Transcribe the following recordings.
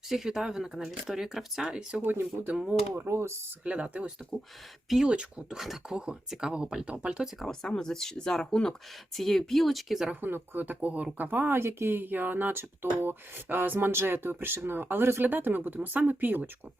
Всіх вітаю ви на каналі Історія Кравця. І сьогодні будемо розглядати ось таку пілочку до такого цікавого пальто. Пальто цікаво саме за, за рахунок цієї пілочки, за рахунок такого рукава, який е, начебто е, з манжетою пришивною. Але розглядати ми будемо саме пілочку.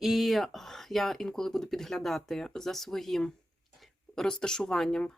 І е, я інколи буду підглядати за своїм розташуванням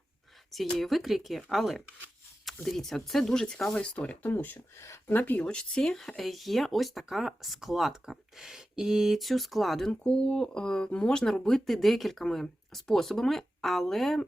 цієї викрійки, але. Дивіться, це дуже цікава історія, тому що на пілочці е, є ось така складка. І цю складинку е, можна робити декількома способами, але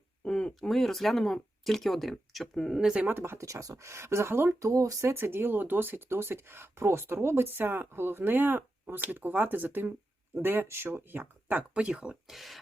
ми розглянемо тільки один, щоб не займати багато часу. Загалом, то все це діло досить-досить просто робиться. Головне слідкувати за тим. Де, що, як. Так, поїхали.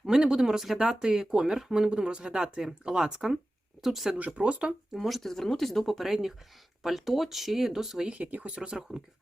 Ми не будемо розглядати комір, ми не будемо розглядати лацкан. Тут все дуже просто. Ви можете звернутися до попередніх пальто чи до своїх якихось розрахунків.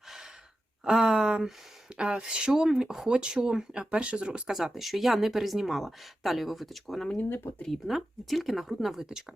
Що хочу перше сказати, що я не перезнімала талієву виточку, вона мені не потрібна, тільки нагрудна виточка.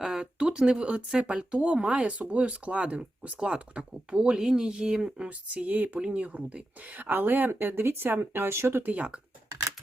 Е, тут це пальто має собою складинку, складку таку по лінії ось цієї по лінії грудей. Але е, дивіться, що тут і як.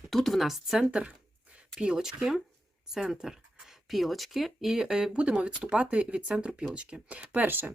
Тут в нас центр пілочки, центр пілочки, і е, будемо відступати від центру пілочки. Перше,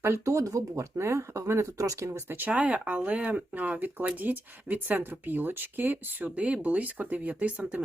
пальто двобортне, в мене тут трошки не вистачає, але відкладіть від центру пілочки сюди близько 9 см.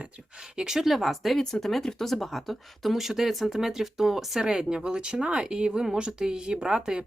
Якщо для вас 9 см, то забагато, тому що 9 см то середня величина, і ви можете її брати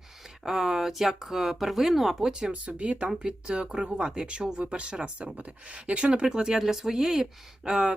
як первину, а потім собі там підкоригувати, якщо ви перший раз це робите. Якщо, наприклад, я для своєї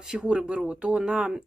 фігури беру, то на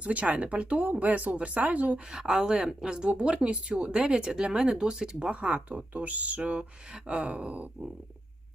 звичайне пальто без оверсайзу, але з двобортністю 9 для мене досить багато. Тож е, е,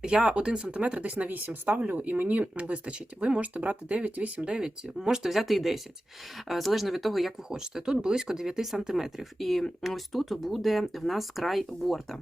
я 1 см десь на 8 ставлю, і мені вистачить. Ви можете брати 9, 8, 9, можете взяти і 10, е, залежно від того, як ви хочете. Тут близько 9 см. І ось тут буде в нас край борта.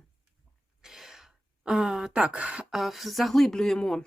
Так, заглиблюємо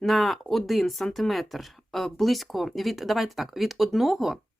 на 1 см близько від, давайте так, від 1 Е,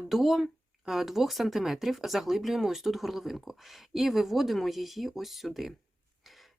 до 2 е, см заглиблюємо ось тут горловинку і виводимо її ось сюди.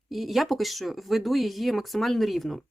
І я поки що веду її максимально рівно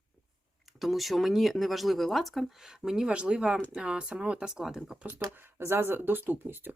тому що мені не важливий лацкан, мені важлива сама ота складинка, просто за доступністю.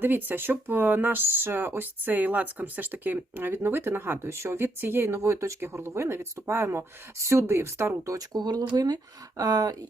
Дивіться, щоб е, наш е, ось цей лацкан все ж таки відновити, нагадую, що від цієї нової точки горловини відступаємо сюди, в стару точку горловини.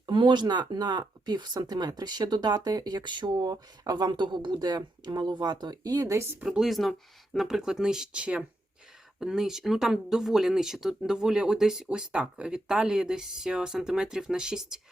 Можна на пів сантиметри ще додати, якщо вам того буде малувато, і десь приблизно, наприклад, нижче нижче, ну там доволі нижче, тут доволі ось десь ось так. Від талії десь е, сантиметрів на 6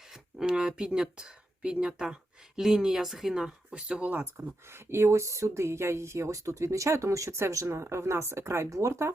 піднят, піднята лінія згина ось цього лацкану. І ось сюди я її ось тут відмічаю, тому що це вже в нас край борта.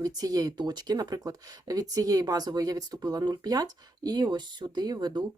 Від цієї точки, наприклад, від цієї базової я відступила 0,5 і ось сюди веду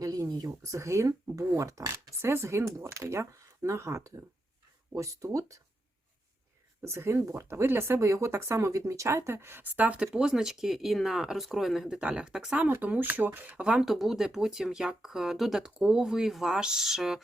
лінію згин борта. Це згин борта, я нагадую. Ось тут згин борта. Ви для себе його так само відмічаєте, ставте позначки і на розкроєних деталях так само, тому що вам то буде потім як е, додатковий ваш е,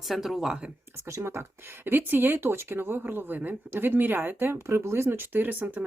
центр уваги. Скажімо так, від цієї точки нової горловини відміряєте приблизно 4 см.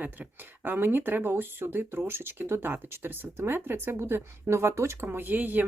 Мені треба ось сюди трошечки додати 4 см. Це буде нова точка моєї.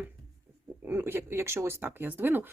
Ну, якщо ось так я здвину,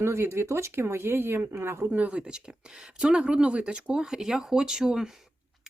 нові дві точки моєї нагрудної виточки. В цю нагрудну виточку я хочу.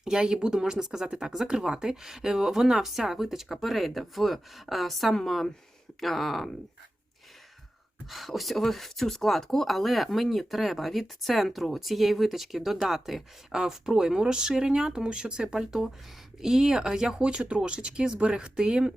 Я її буду, можна сказати так, закривати. Е, вона вся виточка перейде в е, сам ось в цю складку, але мені треба від центру цієї виточки додати в пройму розширення, тому що це пальто. І я хочу трошечки зберегти,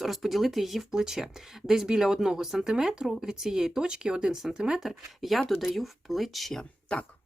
розподілити її в плече. Десь біля 1 см від цієї точки, 1 см, я додаю в плече. Так,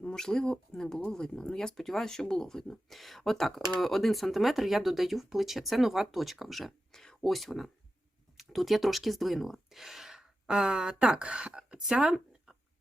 можливо, не було видно. Ну, я сподіваюся, що було видно. Отак, 1 см я додаю в плече. Це нова точка вже. Ось вона. Тут я трошки здвинула. А, Так, ця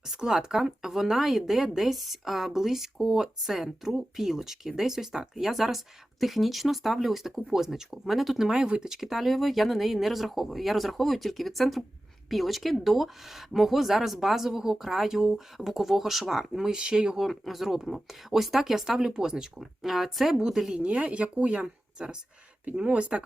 складка вона йде десь близько центру пілочки. Десь ось так. Я зараз технічно ставлю ось таку позначку. В мене тут немає виточки талієвої, я на неї не розраховую. Я розраховую тільки від центру пілочки до мого зараз базового краю бокового шва. Ми ще його зробимо. Ось так я ставлю позначку. Це буде лінія, яку я зараз підніму ось так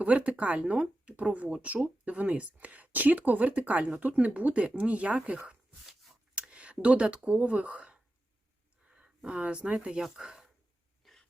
вертикально проводжу вниз. Чітко вертикально. Тут не буде ніяких додаткових, знаєте, як.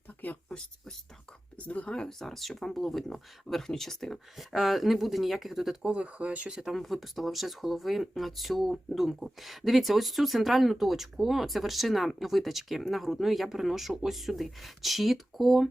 Так, я ось ось так здвигаю зараз, щоб вам було видно верхню частину. Е, Не буде ніяких додаткових, е, щось я там випустила вже з голови цю думку. Дивіться, ось цю центральну точку, це вершина виточки нагрудної, я переношу ось сюди. Чітко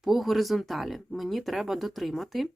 по горизонталі. Мені треба дотримати.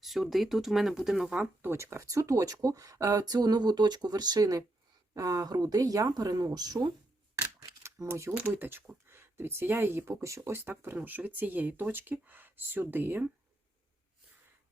Сюди, тут в мене буде нова точка. В цю точку, е, цю нову точку вершини груди я переношу мою виточку. Дивіться, я її поки що ось так переношу. Від цієї точки сюди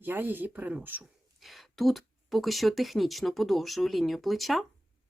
я її переношу. Тут поки що технічно подовжую лінію плеча,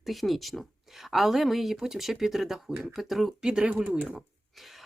технічно, але ми її потім ще підредагуємо, підрегулюємо.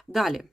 Далі.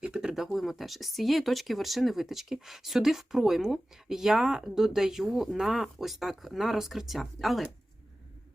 І підредагуємо теж. З цієї точки вершини виточки сюди в пройму я додаю на ось так на розкриття. Але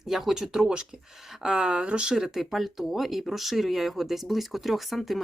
я хочу трошки а, розширити пальто, і розширю я його десь близько 3 см.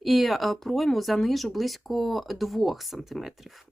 І пройму занижу близько 2 см.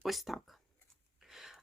Ось так.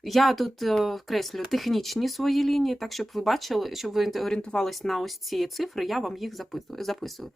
Я тут е, креслю технічні свої лінії, так щоб ви бачили, щоб ви орієнтувались на ось ці цифри, я вам їх записую.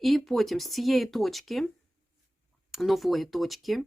І потім з цієї точки, нової точки,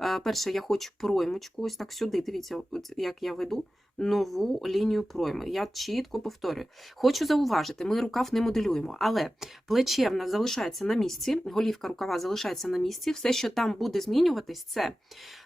е, перше, я хочу проймочку, ось так сюди, дивіться, як я веду нову лінію пройми. Я чітко повторюю. Хочу зауважити, ми рукав не моделюємо, але плече в нас залишається на місці, голівка рукава залишається на місці. Все, що там буде змінюватись, це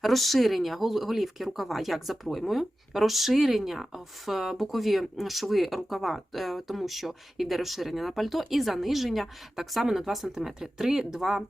розширення голівки рукава, як за проймою, розширення в бокові шви рукава, е, тому що йде розширення на пальто, і заниження так само на 2 см. 3, 2,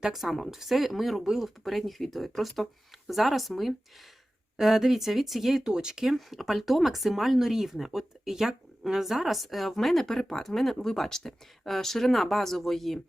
так само. Все ми робили в попередніх відео. Просто зараз ми. Е, Дивіться, від цієї точки пальто максимально рівне. От як е, зараз е, в мене перепад. В мене, ви бачите, ширина базової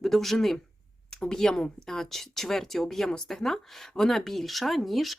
довжини об'єму чверті об'єму стегна, вона більша, ніж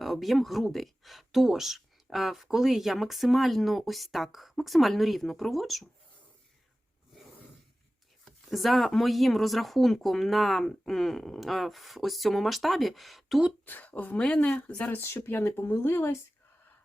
об'єм грудей. Тож, коли я максимально ось так, максимально рівно проводжу, за моїм розрахунком на е, ось цьому масштабі, тут в мене, зараз, щоб я не помилилась,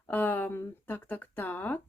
ем, так, так, так,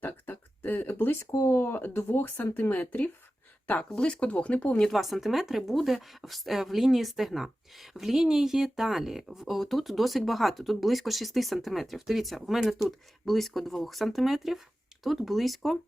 так, так, е, близько 2 сантиметрів. Так, близько двох, неповні 2 см буде в, е, в лінії стегна. В лінії талії в- тут досить багато, тут близько 6 см. Дивіться, в мене тут близько 2 см, тут близько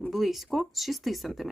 близько 6 см.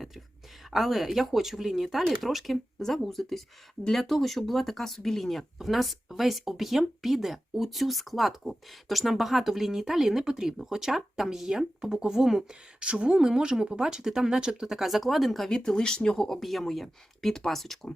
Але я хочу в лінії талії трошки завузитись, для того, щоб була така собі лінія. В нас весь об'єм піде у цю складку, тож нам багато в лінії талії не потрібно. Хоча там є по боковому шву, ми можемо побачити, там начебто така закладинка від лишнього об'єму є під пасочку.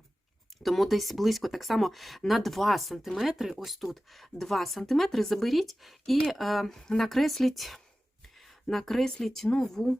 Тому десь близько так само на 2 см, ось тут 2 см заберіть і е, накресліть, накресліть нову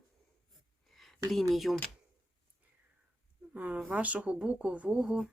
лінію е, вашого бокового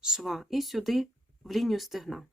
шва і сюди в лінію стегна.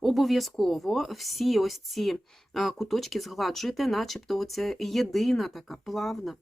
Обов'язково всі ось ці е, куточки згладжуйте, начебто оце єдина така плавна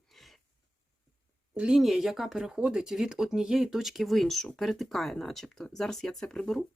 лінія, яка переходить від однієї точки в іншу, перетикає, начебто. Зараз я це приберу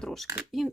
трошки і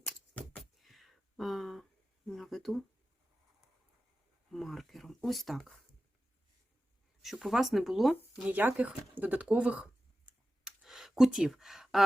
наведу маркером. Ось так щоб у вас не було ніяких додаткових кутів.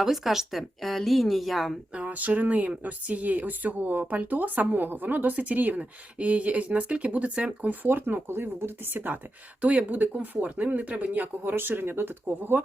Ви скажете, е, лінія ширини ось цієї ось цього пальто самого, воно досить рівне. І наскільки буде це комфортно, коли ви будете сідати, то є буде комфортним, не треба ніякого розширення додаткового,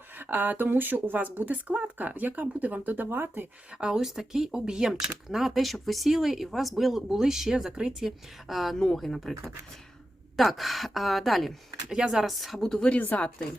тому що у вас буде складка, яка буде вам додавати ось такий об'ємчик на те, щоб ви сіли, і у вас були ще закриті ноги, наприклад. Так, а, далі. Я зараз буду вирізати,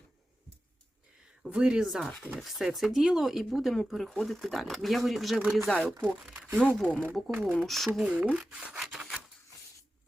вирізати все це діло і будемо переходити далі. Я вже вирізаю по новому боковому шву.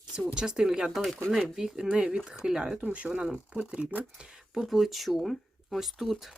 Цю частину я далеко не, не відхиляю, тому що вона нам потрібна. По плечу, ось тут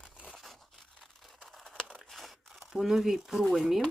по новій проймі.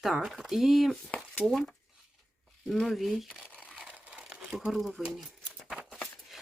Так, і по новій горловині.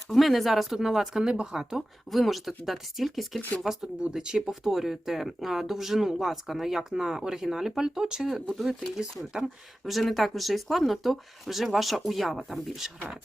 В мене зараз тут налацка небагато. Ви можете додати стільки, скільки у вас тут буде. Чи повторюєте довжину лацкана, як на оригіналі пальто, чи будуєте її свою. Там вже не так вже і складно, то вже ваша уява там більше грає.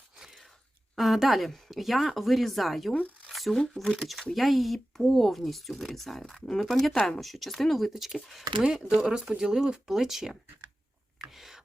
Далі я вирізаю цю виточку. Я її повністю вирізаю. Ми пам'ятаємо, що частину виточки ми розподілили в плече.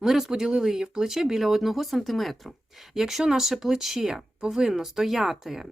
Ми розподілили її в плече біля 1 см. Якщо наше плече повинно стояти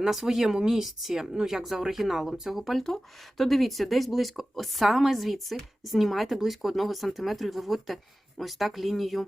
на своєму місці, ну як за оригіналом цього пальто, то дивіться, десь близько, саме звідси знімайте близько 1 см і виводьте ось так лінію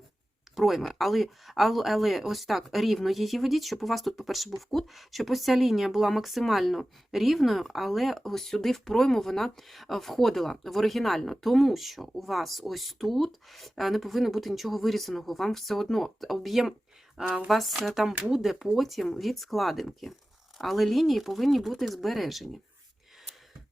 пройми. Але, але, ось так рівно її ведіть, щоб у вас тут, по-перше, був кут, щоб ось ця лінія була максимально рівною, але ось сюди в пройму вона е, входила в оригінально, тому що у вас ось тут е, не повинно бути нічого вирізаного. Вам все одно об'єм е, у вас там буде потім від складинки. Але лінії повинні бути збережені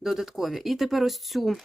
додаткові. І тепер ось цю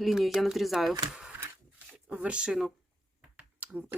лінію я надрізаю в вершину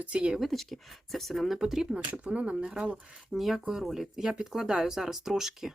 цієї виточки. Це все нам не потрібно, щоб воно нам не грало ніякої ролі. Я підкладаю зараз трошки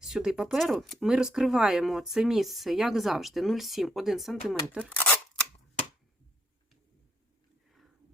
сюди паперу. Ми розкриваємо це місце, як завжди, 0,7 1 см.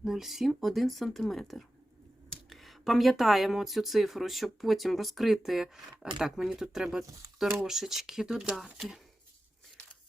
0,7 1 см. Пам'ятаємо цю цифру, щоб потім розкрити. Так, мені тут треба трошечки додати.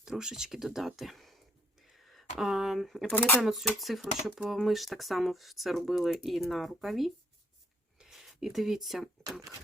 Трошечки додати. Пам'ятаємо цю цифру, щоб ми ж так само це робили і на рукаві. І дивіться, так,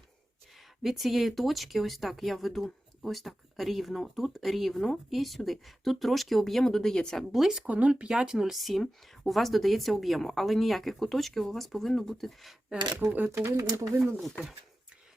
від цієї точки, ось так я веду, ось так, рівно, тут рівно і сюди. Тут трошки об'єму додається. Близько 0,5-0,7 у вас додається об'єму, але ніяких куточків у вас повинно бути, е, е, повин- не повинно бути.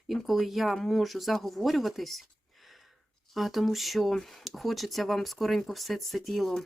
Інколи я можу заговорюватись, тому що хочеться вам скоренько все це діло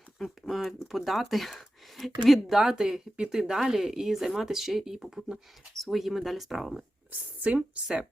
подати, віддати, піти далі і займатися ще і попутно своїми далі справами. З цим все.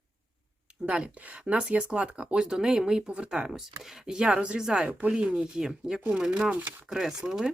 Далі, у нас є складка, ось до неї ми і повертаємось. Я розрізаю по лінії, яку ми нам креслили.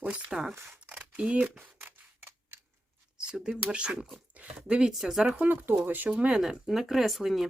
Ось так. І сюди в вершинку. Дивіться, за рахунок того, що в мене накреслені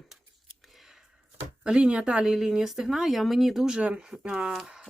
лінія талії, лінія стегна, я, мені, дуже,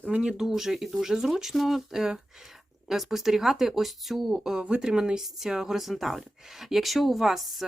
мені дуже і дуже зручно е, спостерігати ось цю е, витриманість е, горизонталі. Якщо у вас,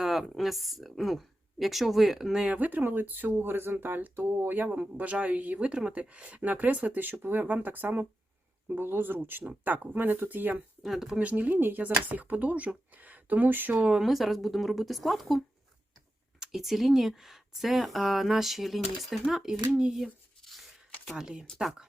ну, якщо ви не витримали цю горизонталь, то я вам бажаю її витримати, накреслити, щоб вам так само було зручно. Так, в мене тут є допоміжні лінії, я зараз їх подовжу, тому що ми зараз будемо робити складку, і ці лінії це е, наші лінії стегна і лінії талії. Так,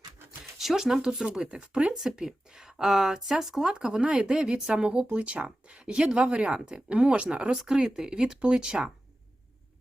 що ж нам тут зробити? В принципі, е, ця складка вона йде від самого плеча. Є два варіанти. Можна розкрити від плеча,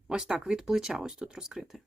ось так, від плеча, ось тут розкрити.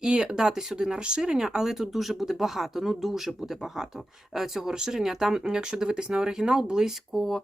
І дати сюди на розширення, але тут дуже буде багато, ну дуже буде багато е, цього розширення. Там, якщо дивитись на оригінал, близько,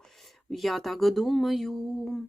я так думаю,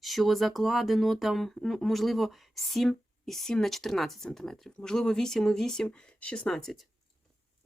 що закладено там, ну, можливо, 7 і 7 на 14 см, можливо, 8 і 8 16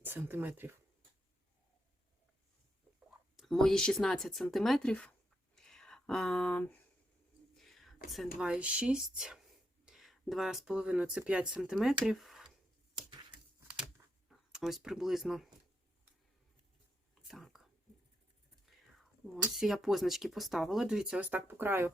см. Мої 16 см. Це 2,6. 2,5 це 5 см. Ось приблизно. Так. Ось я позначки поставила. Дивіться, ось так по краю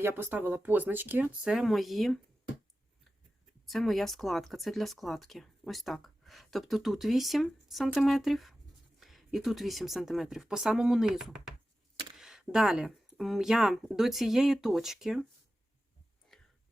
я поставила позначки. Це мої, це моя складка, це для складки. Ось так. Тобто тут 8 см і тут 8 см по самому низу. Далі я до цієї точки,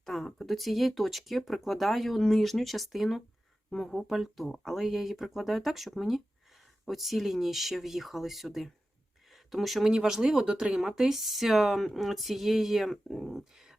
так, до цієї точки прикладаю нижню частину мого пальто. Але я її прикладаю так, щоб мені оці лінії ще в'їхали сюди. Тому що мені важливо дотриматись е, цієї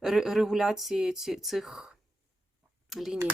регуляції цих ліній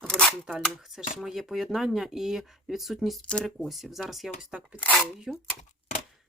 горизонтальних. Це ж моє поєднання і відсутність перекосів. Зараз я ось так підклею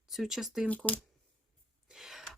цю частинку.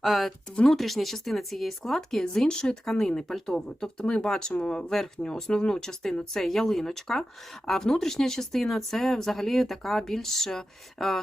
Е, внутрішня частина цієї складки з іншої тканини пальтової. Тобто ми бачимо верхню основну частину це ялиночка, а внутрішня частина це взагалі така більш е,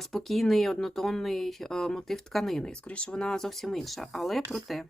спокійний однотонний е, мотив тканини. Скоріше, вона зовсім інша. Але проте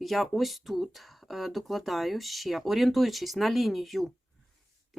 я ось тут докладаю ще, орієнтуючись на лінію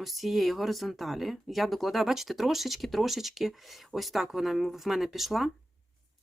ось цієї горизонталі, я докладаю, бачите, трошечки, трошечки, ось так вона в мене пішла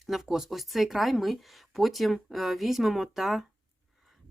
навкос. Ось цей край ми потім е, візьмемо та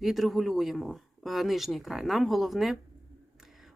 відрегулюємо е, нижній край. Нам головне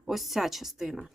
ось ця частина,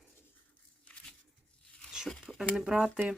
щоб не брати.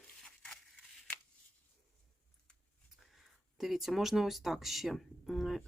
Дивіться, можна ось так ще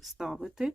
ставити.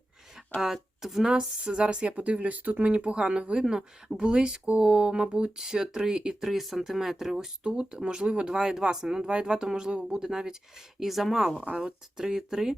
В нас, зараз я подивлюсь, тут мені погано видно, близько, мабуть, 3,3 см ось тут, можливо, 2,2 см. Ну, 2,2 то, можливо, буде навіть і замало, а от 3,3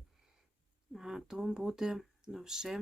то буде вже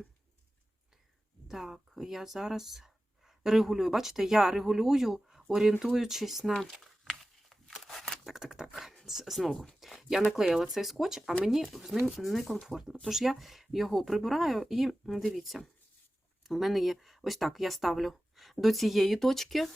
так, я зараз регулюю. Бачите, я регулюю, орієнтуючись на. Так, так, так. Знову. Я наклеїла цей скотч, а мені з ним некомфортно. Тож я його прибираю і дивіться, у мене є ось так: я ставлю до цієї точки,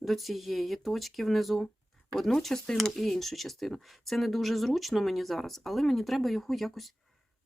до цієї точки внизу одну частину і іншу частину. Це не дуже зручно мені зараз, але мені треба його якось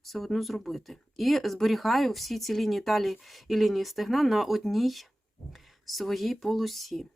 все одно зробити. І зберігаю всі ці лінії талії і лінії стегна на одній своїй полосі.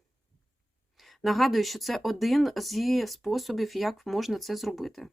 Нагадую, що це один зі способів, як можна це зробити.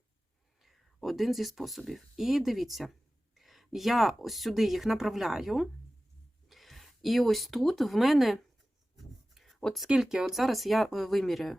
Один зі способів. І дивіться, я сюди їх направляю. І ось тут в мене, от скільки, от зараз я е, виміряю.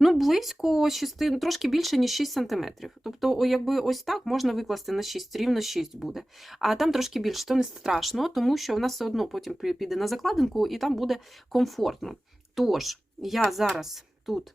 Ну, близько 6, ну, трошки більше, ніж 6 см. Тобто, якби ось так можна викласти на 6, рівно 6 буде. А там трошки більше, то не страшно, тому що в нас все одно потім піде на закладинку, і там буде комфортно. Тож, я зараз тут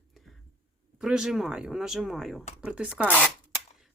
прижимаю, нажимаю, притискаю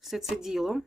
все це діло,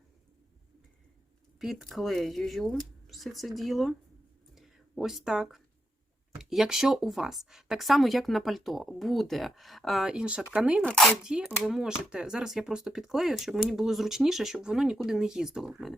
підклеюю все це діло. Ось так. Якщо у вас, так само як на пальто, буде е, інша тканина, тоді ви можете. Зараз я просто підклею, щоб мені було зручніше, щоб воно нікуди не їздило в мене.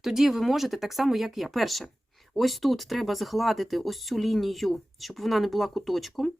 Тоді ви можете так само, як я. Перше, ось тут треба згладити ось цю лінію, щоб вона не була куточком.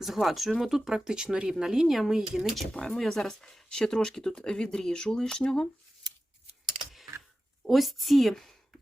Згладжуємо. Тут практично рівна лінія, ми її не чіпаємо. Я зараз ще трошки тут відріжу лишнього. Ось ці,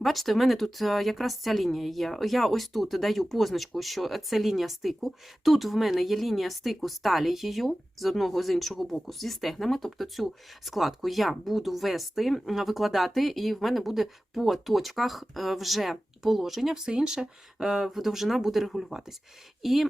бачите, в мене тут е, якраз ця лінія є. Я ось тут даю позначку, що це лінія стику. Тут в мене є лінія стику з талією, з одного з іншого боку, зі стегнами. Тобто цю складку я буду вести, викладати, і в мене буде по точках е, вже положення, все інше е, довжина буде регулюватись. І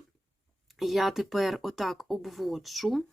я тепер отак обводжу,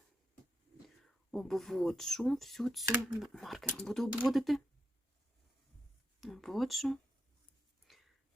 обводжу всю цю маркером буду обводити, обводжу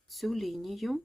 цю лінію.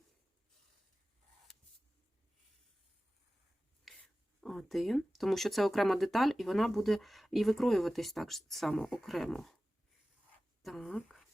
Один, тому що це окрема деталь, і вона буде і викроюватись так само окремо. Так.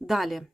Далі.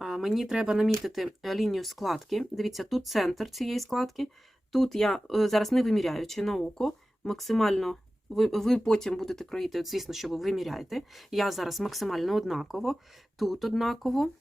Мені треба намітити е, лінію складки. Дивіться, тут центр цієї складки. Тут я е, зараз не виміряючи на око, максимально ви, ви потім будете кроїти, звісно, що ви виміряєте. Я зараз максимально однаково, тут однаково,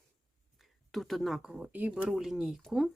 тут однаково. І беру лінійку.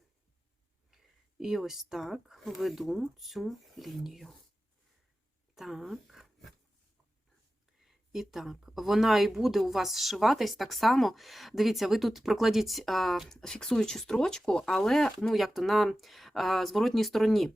І ось так веду цю лінію. Так. І так, вона і буде у вас зшиватись так само. Дивіться, ви тут прокладіть а, фіксуючу строчку, але ну, як то на а, зворотній стороні,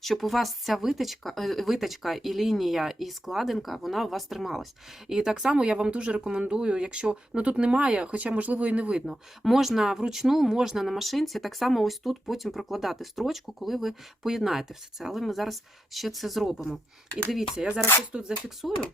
щоб у вас ця виточка, е, виточка і лінія, і складинка, вона у вас трималась. І так само я вам дуже рекомендую, якщо ну тут немає, хоча, можливо, і не видно. Можна вручну, можна на машинці, так само ось тут потім прокладати строчку, коли ви поєднаєте все це. Але ми зараз ще це зробимо. І дивіться, я зараз ось тут зафіксую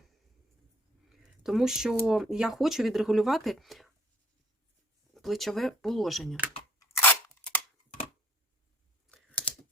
тому що я хочу відрегулювати плечове положення.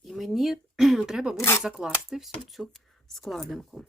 І мені треба буде закласти всю цю складинку.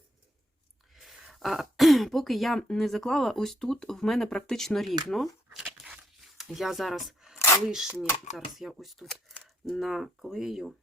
А, Поки я не заклала, ось тут в мене практично рівно. Я зараз лишні, зараз я ось тут наклею,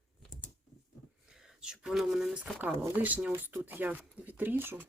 щоб воно в мене не скакало. Лишнє ось тут я відріжу.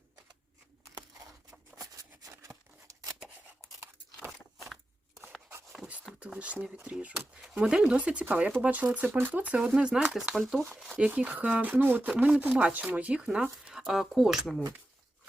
Ось лишнє відріжу. Модель досить цікава. Я побачила це пальто. Це одне, знаєте, з пальто, яких е, ну, от ми не побачимо їх на е, кожному,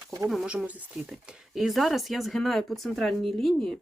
кого ми можемо зустріти. І зараз я згинаю по центральній лінії.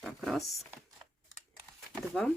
Так, раз, два,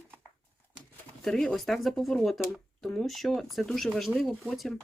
три. Ось так за поворотом. Тому що це дуже важливо потім.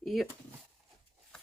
І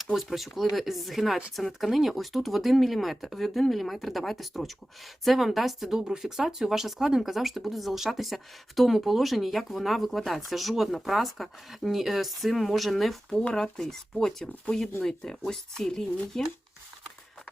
ось про що, коли ви згинаєте це на тканині, ось тут в 1 мм, в 1 мм давайте строчку. Це вам дасть добру фіксацію. Ваша складинка завжди буде залишатися в тому положенні, як вона викладається. Жодна праска е, з цим може не впоратись. Потім поєднуйте ось ці лінії.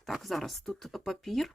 Так, зараз тут папір.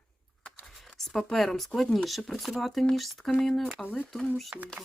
З папером складніше працювати, ніж з тканиною, але то можливо.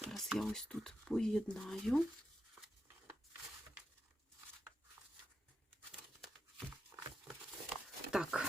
Зараз я ось тут поєднаю. Так.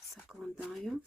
Закладаю.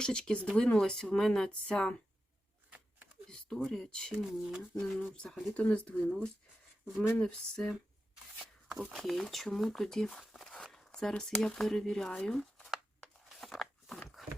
Трошечки здвинулась в мене ця історія чи ні? Ну, ну взагалі-то не здвинулась. В мене все окей. Чому тоді? Зараз я перевіряю. Так.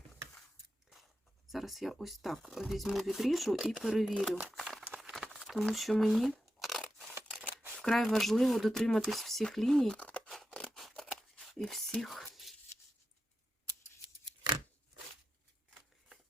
Зараз я ось так візьму, відріжу і перевірю. Тому що мені вкрай важливо дотриматись всіх ліній і всіх.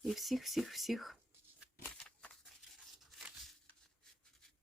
І всіх, всіх, всіх.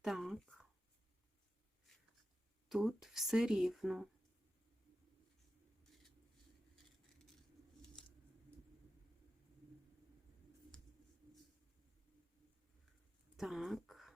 Так. Тут все рівно. Так.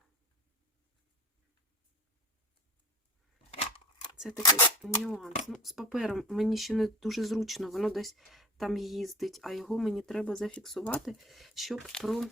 Це такий нюанс. Ну, з папером мені ще не дуже зручно, воно десь там їздить, а його мені треба зафіксувати, щоб про.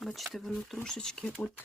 Бачите, воно трошечки от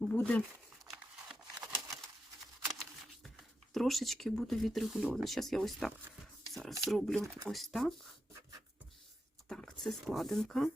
буде трошечки буде відрегульовано. Зараз я ось так зараз зроблю ось так. Так, це складинка.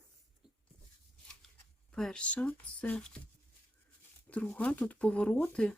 Перша, це друга, тут повороти.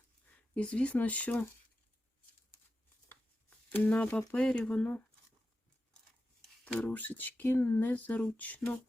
І, звісно, що на папері воно трошечки незручно.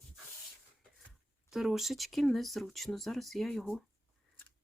Трошечки незручно. Зараз я його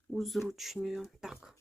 узручнюю. Так,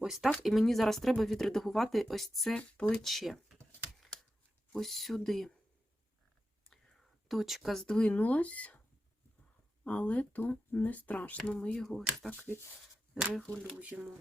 ось так. І мені зараз треба відредагувати ось це плече. Ось сюди. Точка здвинулась, але то не страшно. Ми його ось так відрегулюємо.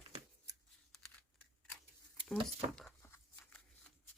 Ось так.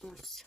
Ось.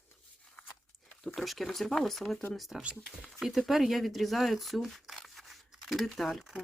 Тут трошки розірвалося, але то не страшно. І тепер я відрізаю цю детальку.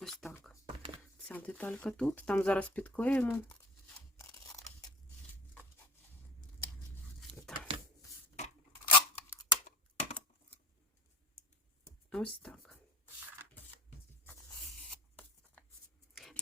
Ось так. Ця деталька тут. Там зараз підклеїмо. Ось так.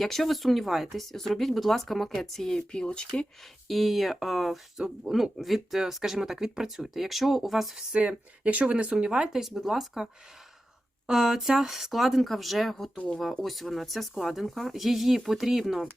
Якщо ви сумніваєтесь, зробіть, будь ласка, макет цієї пілочки і, е, ну, від, е, скажімо так, відпрацюйте. Якщо у вас все, якщо ви не сумніваєтесь, будь ласка, е, ця складинка вже готова. Ось вона, ця складинка. Її потрібно.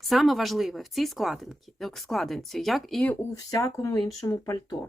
Саме важливе в цій складинці, складинці, як і у всякому іншому пальто,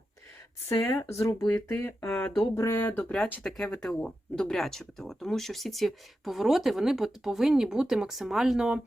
це зробити е, добре, добряче таке ВТО, добряче ВТО, тому що всі ці повороти вони повинні бути максимально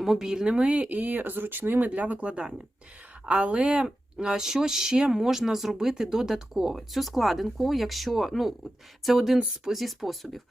мобільними і зручними для викладання. Але що ще можна зробити додатково? Цю складинку, якщо ну, це один зі способів.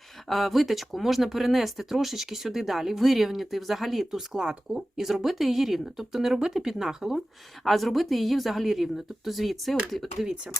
Виточку можна перенести трошечки сюди далі, вирівняти взагалі ту складку і зробити її рівно. Тобто не робити під нахилом, а зробити її взагалі рівно. Тобто звідси, от, от дивіться,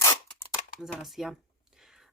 зараз я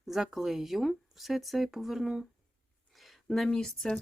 заклею все це і поверну на місце.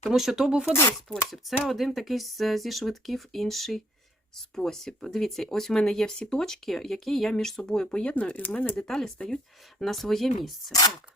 Тому що то був один спосіб. Це один такий зі швидків, інший спосіб. Дивіться, ось в мене є всі точки, які я між собою поєдную, і в мене деталі стають на своє місце. Так.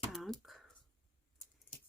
Так.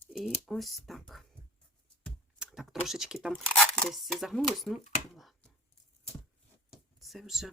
І ось так. Так, трошечки там десь загнулось. Ну, ладно. Це вже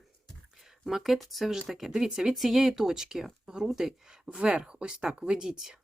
макет, це вже таке. Дивіться, від цієї точки груди вверх, ось так, ведіть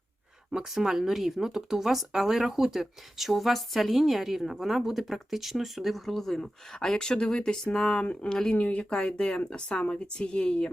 максимально рівно. Тобто у вас, але рахуйте, що у вас ця лінія рівна, вона буде практично сюди в горловину. А якщо дивитись на лінію, яка йде саме від цієї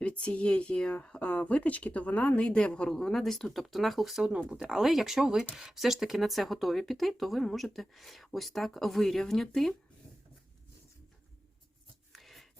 від цієї е, виточки, то вона не йде в горло, вона десь тут, тобто нахил все одно буде. Але якщо ви все ж таки на це готові піти, то ви можете ось так вирівняти,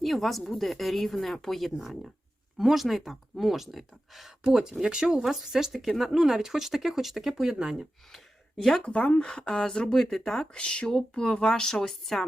і у вас буде рівне поєднання. Можна і так, можна і так. Потім, якщо у вас все ж таки, ну навіть хоч таке, хоч таке поєднання, як вам зробити так, щоб ваша ось ця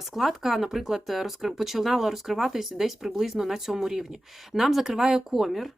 складка, наприклад, починала розкриватись десь приблизно на цьому рівні? Нам закриває комір.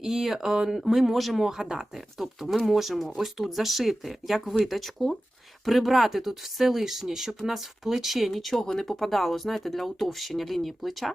І е, ми можемо гадати. Тобто ми можемо ось тут зашити як виточку, прибрати тут все лишнє, щоб у нас в плече нічого не попадало, знаєте, для утовщення лінії плеча.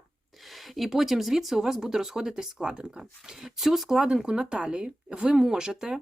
І потім звідси у вас буде розходитись складинка. Цю складинку на талії ви можете,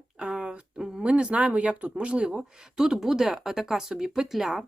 ми не знаємо, як тут, можливо, тут буде така собі петля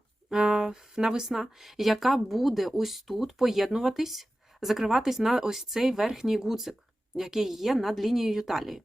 навесна, яка буде ось тут поєднуватись, закриватись на ось цей верхній гудзик, який є над лінією талії.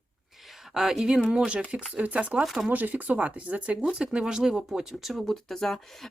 І він може фікс... ця складка може фіксуватись за цей гуцик, неважливо потім, чи ви будете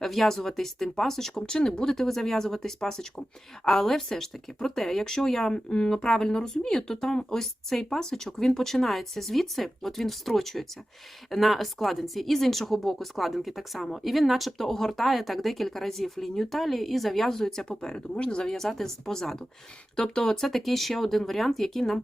зав'язуватись тим пасочком, чи не будете ви зав'язуватись пасочком. Але все ж таки, проте, якщо я правильно розумію, то там ось цей пасочок він починається звідси, от він встрочується на складинці, і з іншого боку складинки так само. І він, начебто, огортає так декілька разів лінію талії і зав'язується попереду. Можна зав'язати позаду. Тобто, це такий ще один варіант, який нам.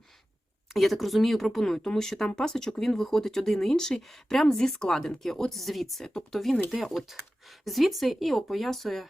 Я так розумію, пропонують, тому що там пасочок він виходить один і інший прямо зі складинки, от звідси. Тобто він йде от звідси і опоясує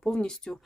повністю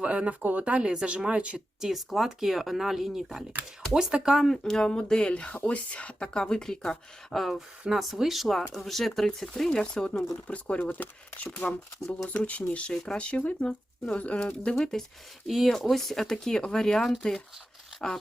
навколо талії, зажимаючи ті складки на лінії талії. Ось така модель, ось така викрійка в нас вийшла. Вже 33. Я все одно буду прискорювати, щоб вам було зручніше і краще видно. Ну, е, дивитись. І ось такі варіанти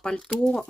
пальто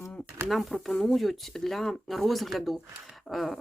нам пропонують для розгляду. Е,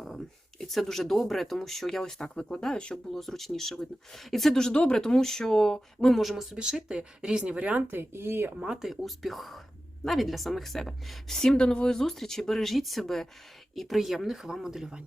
І це дуже добре, тому що я ось так викладаю, щоб було зручніше видно. І це дуже добре, тому що ми можемо собі шити різні варіанти і мати успіх навіть для самих себе. Всім до нової зустрічі, бережіть себе і приємних вам моделювань.